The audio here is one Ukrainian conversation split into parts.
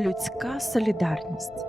Людська солідарність.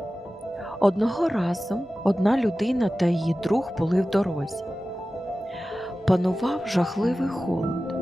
Одного разу одна людина та її друг були в дорозі. Панував жахливий холод,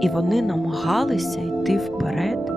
і вони намагалися йти вперед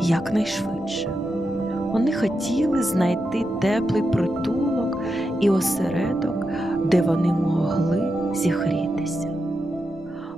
якнайшвидше. Вони хотіли знайти теплий притулок і осередок, де вони могли зігрітися.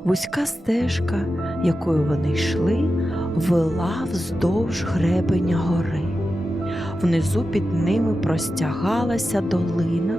Вузька стежка, якою вони йшли, вела вздовж гребеня гори. Внизу під ними простягалася долина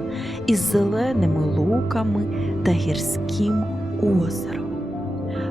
із зеленими луками та гірським озером.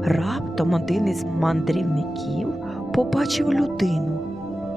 Раптом один із мандрівників побачив людину,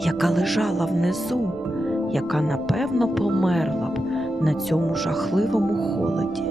яка лежала внизу, яка напевно померла б на цьому жахливому холоді,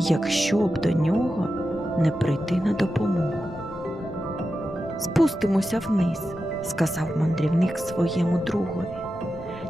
якщо б до нього не прийти на допомогу. Спустимося вниз, сказав мандрівник своєму другові.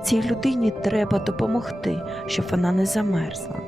Цій людині треба допомогти, щоб вона не замерзла.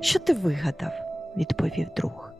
Що ти вигадав? відповів друг.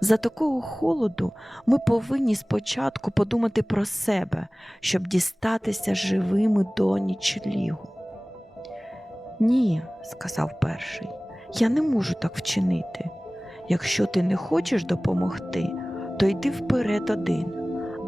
За такого холоду ми повинні спочатку подумати про себе, щоб дістатися живими до нічлігу. Ні, сказав перший, я не можу так вчинити. Якщо ти не хочеш допомогти, то йди вперед один,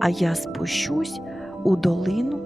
а я спущусь у долину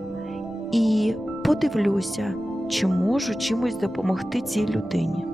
і подивлюся, чи можу чимось допомогти цій людині.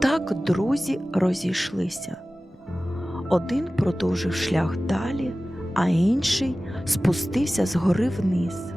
Так друзі розійшлися. Один продовжив шлях далі, а інший спустився з гори вниз.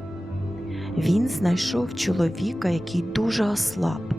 Він знайшов чоловіка, який дуже ослаб,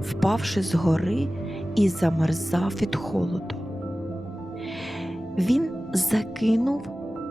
впавши з гори і замерзав від холоду. Він закинув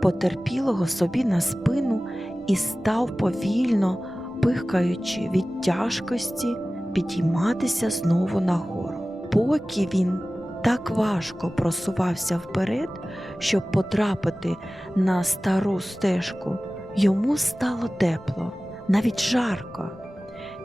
потерпілого собі на спину і став повільно, пихкаючи від тяжкості, підійматися знову нагору. Поки він так важко просувався вперед, щоб потрапити на стару стежку, йому стало тепло, навіть жарко,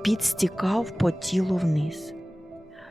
під стікав по тілу вниз.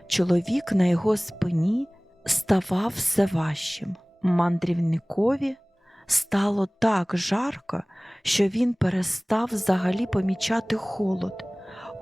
Чоловік на його спині ставав все важчим. Мандрівникові стало так жарко, що він перестав взагалі помічати холод,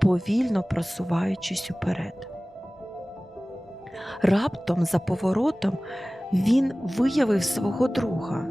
повільно просуваючись уперед. Раптом за поворотом він виявив свого друга.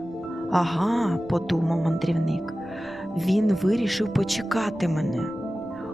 Ага, подумав мандрівник, він вирішив почекати мене.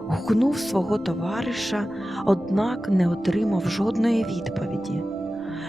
Гукнув свого товариша, однак не отримав жодної відповіді.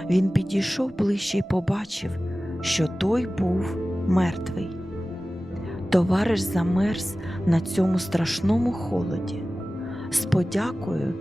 Він підійшов ближче і побачив, що той був мертвий. Товариш замерз на цьому страшному холоді. З подякою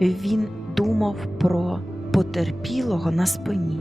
він думав про потерпілого на спині.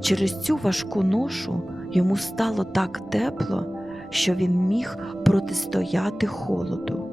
Через цю важку ношу йому стало так тепло, що він міг протистояти холоду.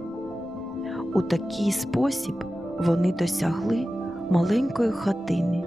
У такий спосіб вони досягли маленької хатини,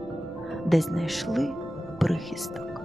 де знайшли прихисток.